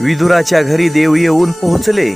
विदुराच्या घरी देव येऊन पोहोचले.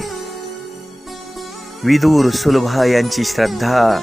विदूर सुलभा यांची श्रद्धा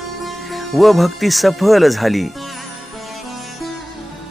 व भक्ती सफल झाली.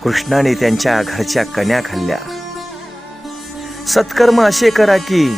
कृष्णाने त्यांच्या घरच्या कन्या खाल्ल्या. सत्कर्म असे करा की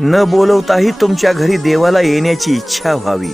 न बोलवताही तुमच्या घरी देवाला येण्याची इच्छा व्हावी.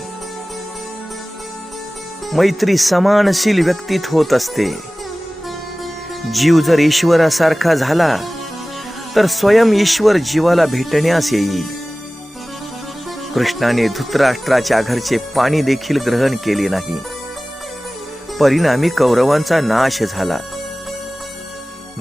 मैत्री समानशील व्यक्तीत होत असते. जीव जर ईश्वरासारखा झाला तर स्वयं ईश्वर जीवाला भेटण्यास येईल. कृष्णाने धृतराष्ट्राच्या घरचे पाणी देखील ग्रहण केले नाही. परिणामी कौरवांचा नाश झाला.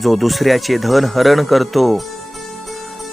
जो दुसऱ्याचे धन हरण करतो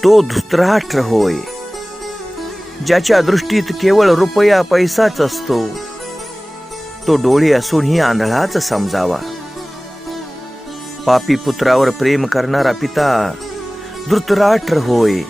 तो धृतराष्ट्र होय. ज्याच्या दृष्टीत केवळ रुपया पैसाच असतो तो डोळे असूनही आंधळाच समजावा. पापी पुत्रावर प्रेम करणारा पिता धृतराष्ट्र होय.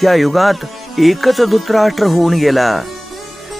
त्या युगात एकच धृतराष्ट्र होऊन गेला.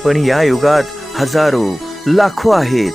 पण या युगात हजारो लाखो आहेत.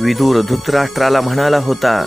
विदूर धृतराष्ट्राला म्हणाला होता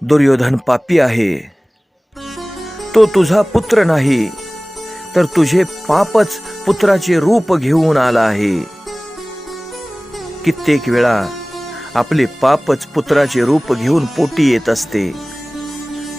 दुर्योधन पापी आहे. तो तुझा पुत्र नाही तर तुझे पापच पुत्राचे रूप घेऊन आला आहे. कित्येक वेळा आपले पापच पुत्राचे रूप घेऊन पोटी येत असते.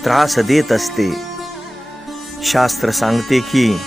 त्रास देत असते. शास्त्र सांगते की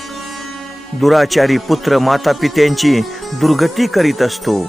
दुराचारी पुत्र माता पित्यांची दुर्गती करीत असतो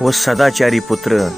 व सदाचारी पुत्र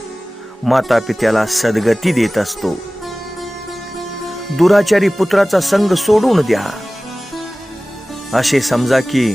माता पित्याला सद्गती देत असतो. दुराचारी पुत्राचा संग सोडून द्या. असे समजा की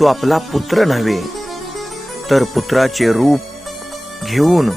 तो आपला पुत्र नव्हे तर पुत्राचे रूप घेऊन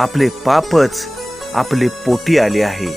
आपले पापच आपले पोटी आले आहे.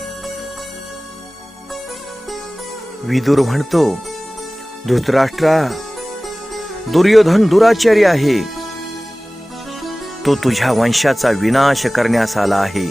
विदुर म्हणतो धृतराष्ट्रा दुर्योधन दुराचारी आहे. तो तुझ्या वंशाचा विनाश करण्यास आला आहे.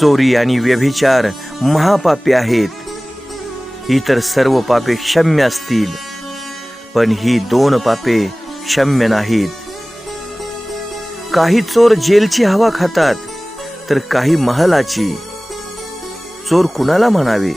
चोरी आणि व्यभिचार महापापे आहेत. इतर सर्व पापे क्षम्य असतील पण ही दोन पापे क्षम्य नाहीत. काही चोर जेलची हवा खातात तर काही महलाची. चोर कुणाला म्हणावे?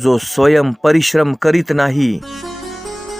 जो स्वयं परिश्रम करीत नाही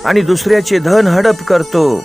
आणि दुसऱ्याचे धन हडप करतो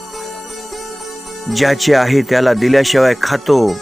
ज्याचे आहे त्याला दिल्याशिवाय खातो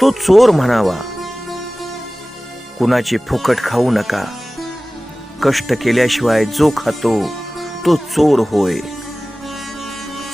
तो चोर म्हणावा. कुणाचे फुकट खाऊ नका. कष्ट केल्याशिवाय जो खातो तो चोर होय.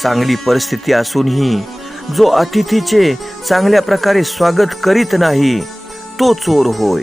चांगली परिस्थिती असूनही जो अतिथीचे चांगल्या प्रकारे स्वागत करीत नाही तो चोर होय.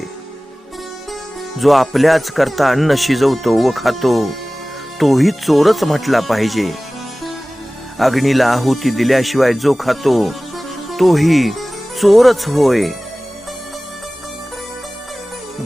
जो आपल्याच करता अन्न शिजवतो व खातो तोही चोरच म्हटला पाहिजे. अग्नीला आहुती दिल्याशिवाय जो खातो तोही चोरच होय.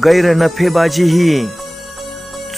गैर नफेबाजी ही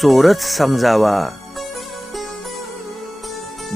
चोरच समजावा.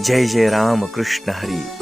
जय जय राम कृष्ण हरी.